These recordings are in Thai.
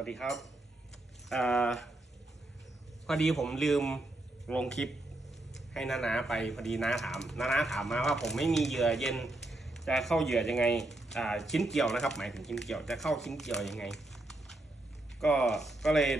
วัสดีครับอพอดีผมลืมลงคลิปให้นานาไปพอดีนาถามนานาถามมาว่าผมไม่มีเหยื่อเย็นจะเข้าเหยื่อยังไงอ่าชิ้นเกี่ยวนะครับ หมายถึงชิ้นเกี่ยวจะเข้าชิ้นเกี่ยวยังไง ก็ก็เลย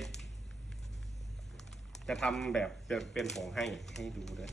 จะทำแบบเป็นผงให้ให้ดูด้วย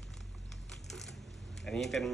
อันนี้เป็น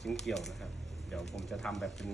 ชิ้นเกี่ยวนะครับ เดี๋ยวผมจะทำแบบเป็น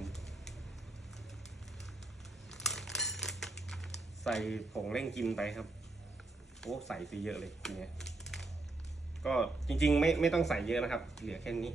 ใส่ผงเร่งกินไปครับ โอ้ใส่ไปเยอะเลยทีเนี้ยก็จริงๆ ไม่ไม่ต้องใส่เยอะนะครับ เหลือแค่นี้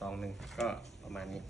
ซองหนึ่งก็ประมาณนี้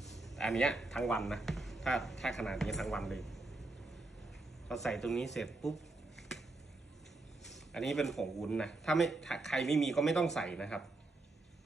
อันเนี้ยทั้งวันนะ ถ้าถ้าขนาดนี้ทั้งวันเลยพอใส่ตรงนี้เสร็จปุ๊บ อันนี้เป็นผงวุ้นนะ ถ้าไม่ถ้าใครไม่มีก็ไม่ต้องใส่นะครับ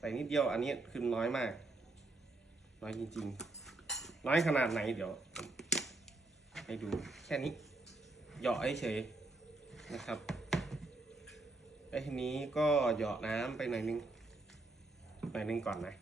ใส่นิดเดียว อันนี้คือน้อยมาก น้อยจริงๆ น้อยขนาดไหนเดี๋ยว ให้ดูแค่นี้ เหยาะเฉยนะครับแล้วทีนี้ก็เหยาะน้ำไปหน่อยนึงหน่อยนึงก่อนนะ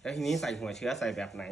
แล้วทีนี้ใส่หัวเชื้อใส่แบบไหน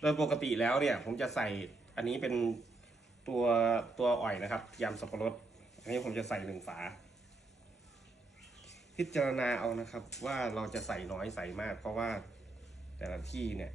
โดยปกติแล้วเนี่ย ผมจะใส่อันนี้เป็นตัวตัวอ่อยนะครับยำสับปะรดอันนี้ผมจะใส่หนึ่งฝา พิจารณาเอานะครับ ว่าเราจะใส่น้อยใส่มาก เพราะว่าแต่ละที่เนี่ย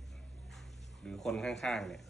หรือคนข้างๆเนี่ย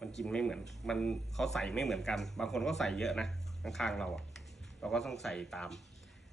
มันกินไม่เหมือน มันเขาใส่ไม่เหมือนกัน บางคนก็ใส่เยอะนะข้างๆเราอะเราก็ต้องใส่ตาม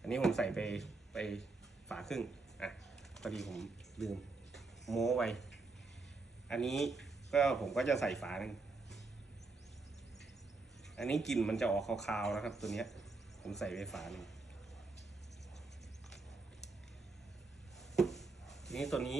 อันนี้ผมใส่ไปไปฝาครึ่งอะพอดีผมลืมโม้ไว้ อันนี้ก็ผมก็จะใส่ฝาหนึ่งอันนี้กลิ่นมันจะออกคาวๆนะครับ ตัวเนี้ย ผมใส่ไปฝาหนึ่งทีนี้ตัวนี้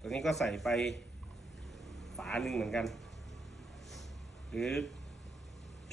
ตัวนี้ก็ใส่ไปฝาหนึ่งเหมือนกัน หรือ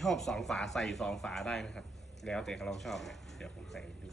ชอบสองฝาใส่สองฝาได้นะครับ แล้วแต่เราชอบนะเดี๋ยวผมใส่ดู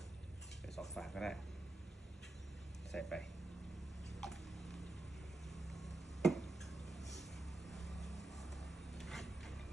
ใส่สองฝาก็ได้ ใส่ไป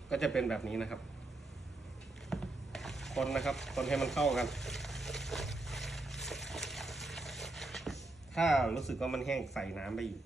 ก็จะเป็นแบบนี้นะครับ คนนะครับ คนให้มันเข้ากัน ถ้ารู้สึกว่ามันแห้งใส่น้ำไปอีก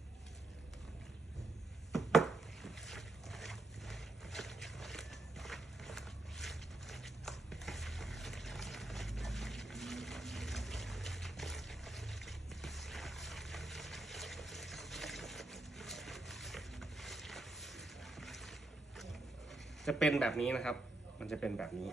จะเป็นแบบนี้นะครับ มันจะเป็นแบบนี้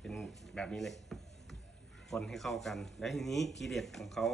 เป็นแบบนี้เลย คนให้เข้ากัน และทีนี้ทีเด็ดของเขา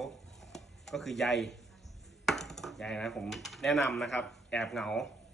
ก็คือใย ใยนะผมแนะนำนะครับ แอบเหงา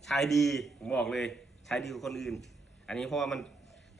ใช้ดี ผมบอกเลย ใช้ดีกว่าคนอื่น อันนี้เพราะว่ามัน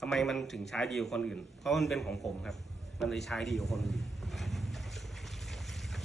ทำไมมันถึงใช้ดีกว่าคนอื่น เพราะมันเป็นของผมครับ มันเลยใช้ดีกว่าคนอื่น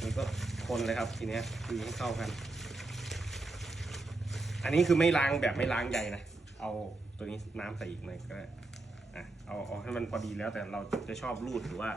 มันก็คนเลยครับทีเนี้ยคือให้เข้ากัน อันนี้คือไม่ล้างแบบไม่ล้างใยนะ เอาตัวนี้น้ำใส่อีกหน่อยก็ได้อะเอาเอาให้มันพอดีแล้วแต่เราจะชอบรูดหรือว่า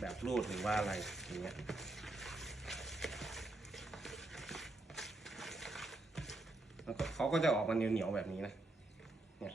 แบบรูดหรือว่าอะไรอย่างเงี้ยเขาก็จะออกมาเหนียวๆแบบนี้นะเนี่ย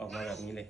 ออกมาแบบนี้เลย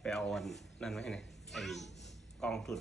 ไปเอาอันนั่นไว้ให้หน่อยไอ้กล้องทุน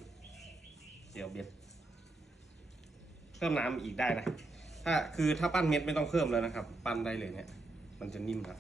เดี๋ยวเบ็ด พิ่มน้ำอีกได้นะ ถ้าคือถ้าปั้นเม็ดไม่ต้องเพิ่มแล้วนะครับ ปั้นได้เลยเนี่ย มันจะนิ่มครับ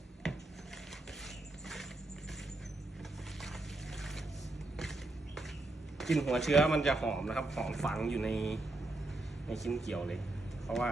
กลินหัวเชื้อมันจะหอมนะครับ หอมฝังอยู่ในในชิ้นเกี่ยวเลย เพราะว่า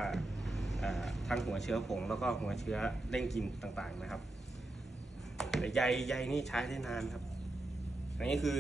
ทั้งหัวเชื้อผงแล้วก็หัวเชื้อเร่งกินต่างๆนะครับแต่ใยใยนี่ใช้ได้นานครับ อันนี้คือ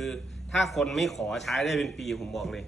ถ้าคนไม่ขอใช้ได้เป็นปีผมบอกเลย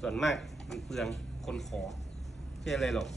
ส่วนมากมันเปลือง คนขอไม่ใช่อะไรหรอก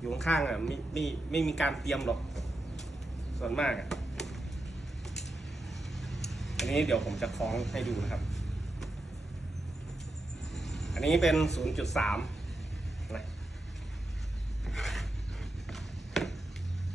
อยู่ข้างๆอะไม่ไม่ไม่มีการเตรียมหรอก ส่วนมากอะ อันนี้เดี๋ยวผมจะคล้องให้ดูนะครับ อันนี้เป็น 0.3นะ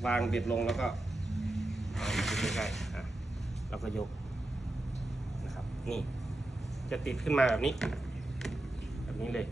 วางเบ็ดลงแล้วก็ใกล้ๆอะแล้วก็ยกนะครับ นี่ จะติดขึ้นมาแบบนี้ แบบนี้เลย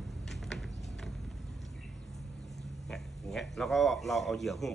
อย่างเงี้ยแล้วก็เราเอาเหยื่อหุ้ม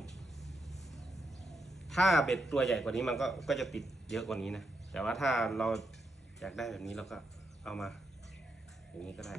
ถ้าเบ็ดตัวใหญ่กว่านี้มันก็ก็จะติดเยอะกว่านี้นะแต่ว่าถ้าเราอยากได้แบบนี้เราก็เอามา อย่างนี้ก็ได้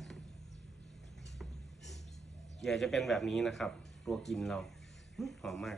เหยื่อจะเป็นแบบนี้นะครับ ตัวกลินเราหอมมาก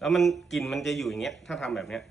แล้วมันกลิ่นมันจะอยู่อย่างเงี้ย ถ้าทำแบบเนี้ย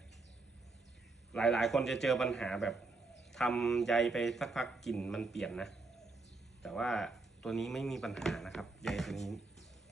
หลายๆ คนจะเจอปัญหาแบบทำใยไปสักพักกลิ่นมันเปลี่ยนนะ แต่ว่าตัวนี้ไม่มีปัญหานะครับ ใยตัวนี้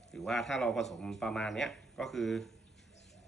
หรือว่าถ้าเราผสมประมาณเนี้ยก็คือ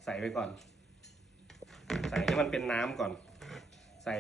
ใส่ไปก่อน ใส่ให้มันเป็นน้ำก่อน ใส่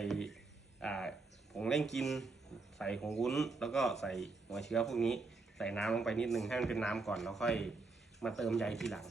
ผงเร่งกิน ใส่ผงวุ้น แล้วก็ใส่หัวเชื้อพวกนี้ ใส่น้ำลงไปนิดนึงให้มันเป็นน้ำก่อนแล้วค่อยมาเติมใยทีหลัง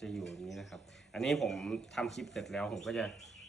จะอยู่อย่างนี้นะครับ อันนี้ผมทำคลิปเสร็จแล้วผมก็จะ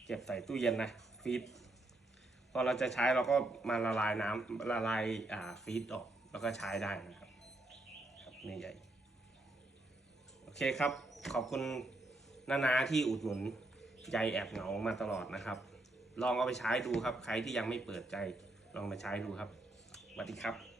เก็บใส่ตู้เย็นนะฟีดพอเราจะใช้เราก็มาละลายน้ำละลายอ่าฟีดออกแล้วก็ใช้ได้นะครับครับนี่ใหญ่ อเคครับ ขอบคุณนานาที่อุดหนุนใยแอบเหงามาตลอดนะครับ ลองเอาไปใช้ดูครับ ใครที่ยังไม่เปิดใจ ลองมาใช้ดูครับสวัสดีครับ